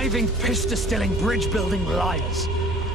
conniving, piss-distilling, bridge-building liars.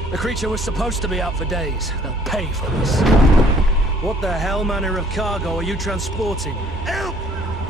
The creature was supposed to be out for days. They'll pay for this. What the hell manner of cargo are you transporting? Help!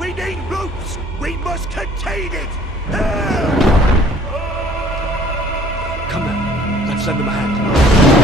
We need ropes! We must contain it! Help! Come now, let's lend them a hand.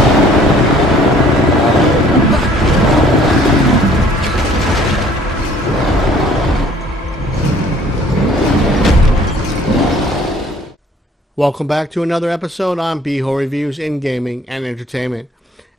Welcome back to another episode on Beho Reviews in Gaming and Entertainment.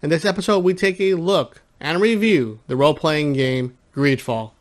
In this episode, we take a look and review the role-playing game Greedfall.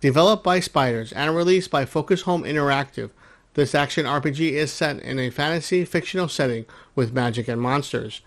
Developed by Spiders and released by Focus Home Interactive, this action RPG is set in a fantasy fictional setting with magic and monsters.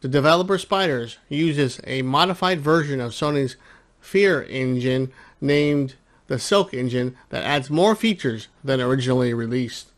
The developer Spiders uses a modified version of Sony's Phyre engine named the Silk engine that adds more features than originally released.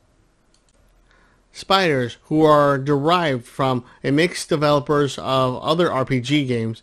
Spiders, who are derived from a mixed developers of other RPG games,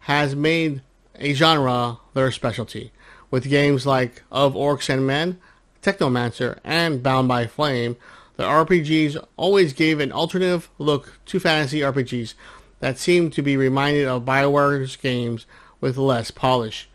has made a genre their specialty, with games like Of Orcs and Men, Technomancer, and Bound by Flame. The RPGs always gave an alternative look to fantasy RPGs that seemed to be reminded of Bioware's games with less polish.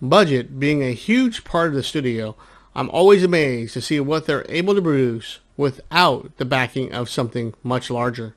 Budget being a huge part of the studio, I'm always amazed to see what they're able to produce without the backing of something much larger.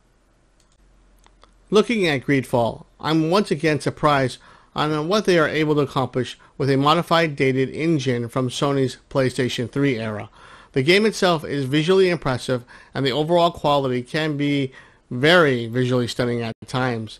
Looking at Greedfall, I'm once again surprised on what they are able to accomplish with a modified dated engine from Sony's PlayStation 3 era. The game itself is visually impressive and the overall quality can be very visually stunning at times.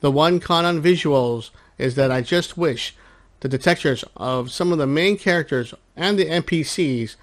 The one con on visuals is that I just wish the textures of some of the main characters and the NPCs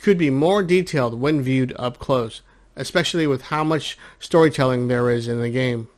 could be more detailed when viewed up close, especially with how much storytelling there is in the game.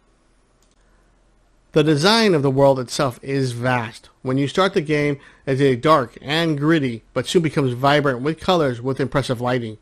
The design of the world itself is vast. When you start the game, it is dark and gritty, but soon becomes vibrant with colors with impressive lighting.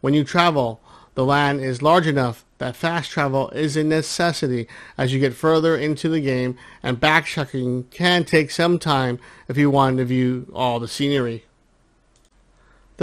When you travel, the land is large enough that fast travel is a necessity as you get further into the game, and backtracking can take some time if you want to view all the scenery.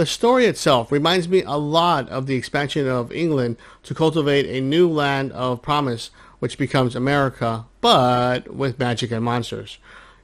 The story itself reminds me a lot of the expansion of England to cultivate a new land of promise which becomes America, but with magic and monsters.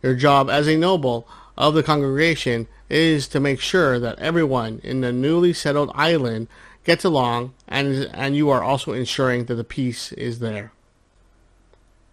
Your job as a noble of the congregation is to make sure that everyone in the newly settled island gets along and and you are also ensuring that the peace is there.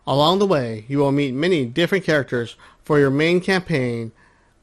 Along the way, you will meet many different characters for your main campaign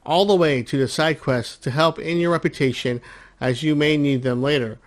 all the way to the side quests to help in your reputation as you may need them later.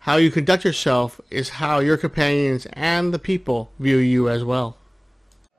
How you conduct yourself is how your companions and the people view you as well.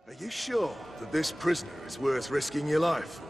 Are you sure that this prisoner is worth risking your life for?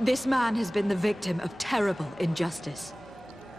This man has been the victim of terrible injustice.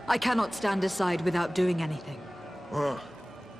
I cannot stand aside without doing anything. Well,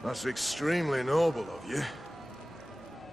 that's extremely noble of you.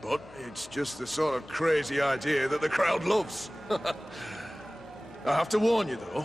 But it's just the sort of crazy idea that the crowd loves. I have to warn you, though.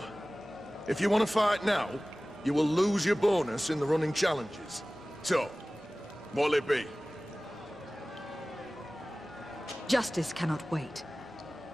If you want to fight now, you will lose your bonus in the running challenges. So, what'll it be? Justice cannot wait.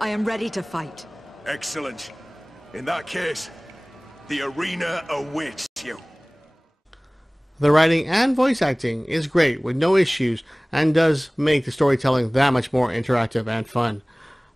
I am ready to fight. Excellent. In that case, the arena awaits you. The writing and voice acting is great with no issues and does make the storytelling that much more interactive and fun.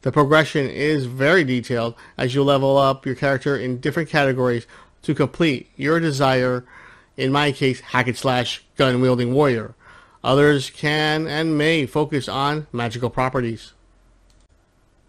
The progression is very detailed as you level up your character in different categories to complete your desire, in my case, hack and slash gun wielding warrior. Others can and may focus on magical properties.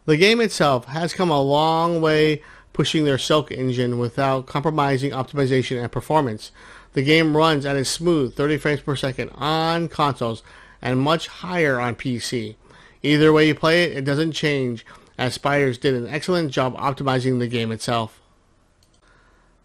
The game itself has come a long way pushing their Silk engine without compromising optimization and performance. The game runs at a smooth 30 frames per second on consoles and much higher on PC. Either way you play it, it doesn't change, as Spiders did an excellent job optimizing the game itself.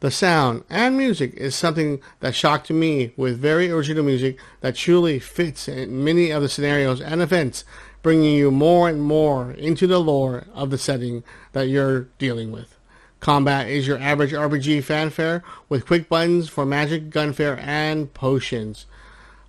The sound and music is something that shocked me with very original music that truly fits in many of the scenarios and events, bringing you more and more into the lore of the setting that you're dealing with. Combat is your average RPG fanfare with quick buttons for magic, gunfare, and potions.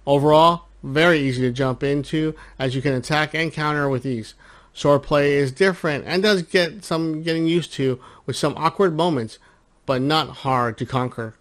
Overall, very easy to jump into as you can attack and counter with ease. Swordplay is different and does get some getting used to with some awkward moments, but not hard to conquer.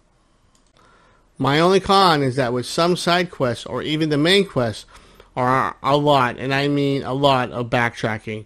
My only con is that with some side quests or even the main quests are a lot, and I mean a lot of backtracking.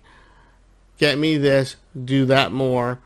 Get me this, do that more,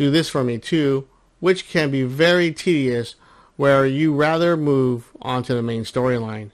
do this for me too, which can be very tedious where you rather move on to the main storyline.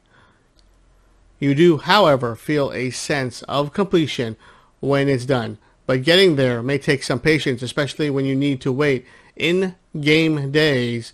You do, however, feel a sense of completion when it's done, but getting there may take some patience, especially when you need to wait in game days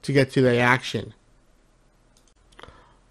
to get to the action.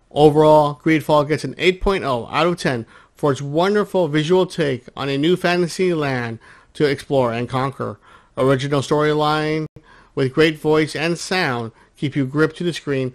Overall, Greedfall gets an 8.0 out of 10 for its wonderful visual take on a new fantasy land to explore and conquer. Original storyline with great voice and sound keep you gripped to the screen,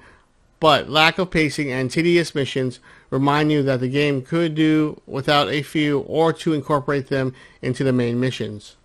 but lack of pacing and tedious missions remind you that the game could do without a few or to incorporate them into the main missions.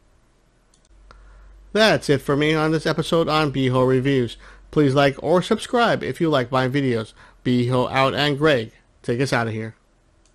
That's it for me on this episode on Beho Reviews. Please like or subscribe if you like my videos. Beho out and Greg, take us out of here.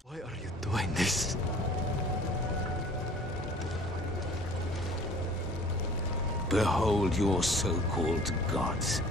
Why are you doing this? Behold your so-called gods.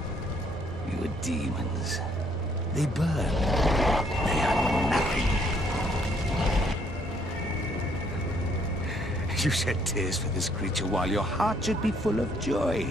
Your demons. They burn. They are nothing. You shed tears for this creature while your heart should be full of joy.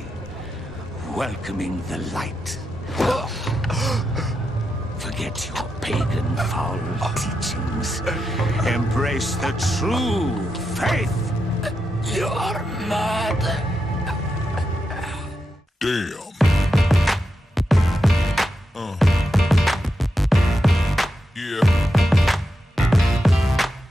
Welcoming the light. Forget your pagan foul teachings. Embrace the true faith. You're mad. Damn.